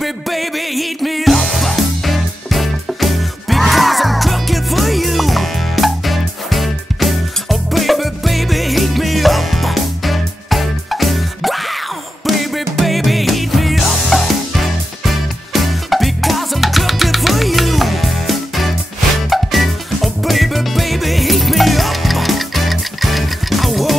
baby, baby, eat me